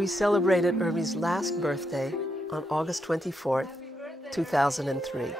We celebrated Irmi's last birthday on August 24th, 2003.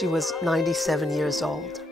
She was 97 years old.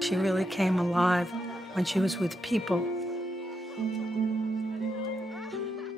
She really came alive when she was with people.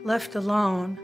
Left alone,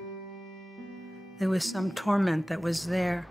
there was some torment that was there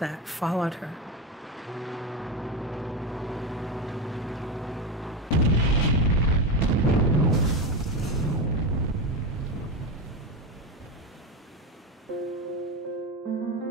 that followed her.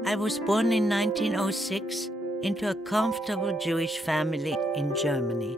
I was born in 1906 into a comfortable Jewish family in Germany.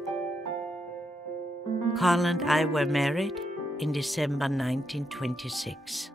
Carl and I were married in December 1926.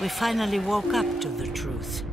We finally woke up to the truth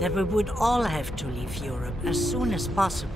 that we would all have to leave Europe as soon as possible.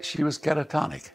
She was catatonic.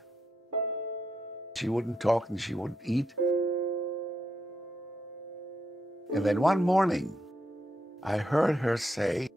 She wouldn't talk and she wouldn't eat. And then one morning, I heard her say,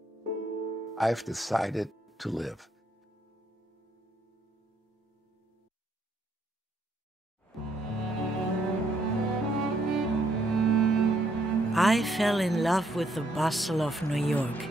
I've decided to live. I fell in love with the bustle of New York.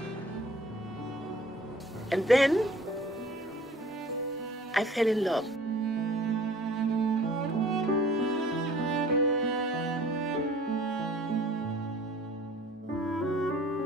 And then I fell in love.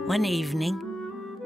One evening,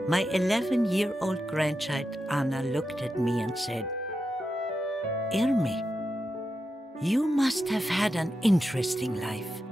my 11 year old grandchild Anna looked at me and said, Irmi, you must have had an interesting life.